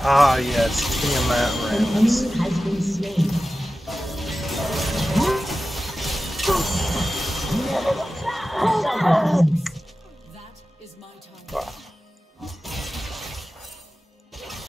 Ah, yes, Tiamat Rams. That is my time.